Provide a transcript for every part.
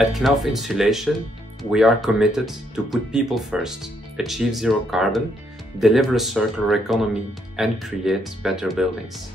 At Knauf Insulation, we are committed to put people first, achieve zero carbon, deliver a circular economy, and create better buildings.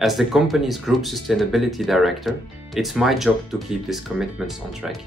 As the company's group sustainability director, it's my job to keep these commitments on track.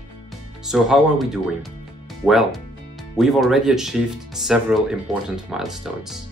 So how are we doing? Well, we've already achieved several important milestones.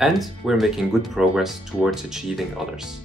And we're making good progress towards achieving others.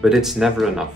But it's never enough.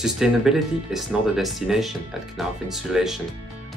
Sustainability is not a destination at Knauf Insulation.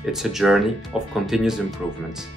It's a journey of continuous improvements.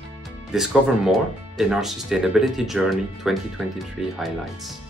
Discover more in our Sustainability Journey 2023 highlights.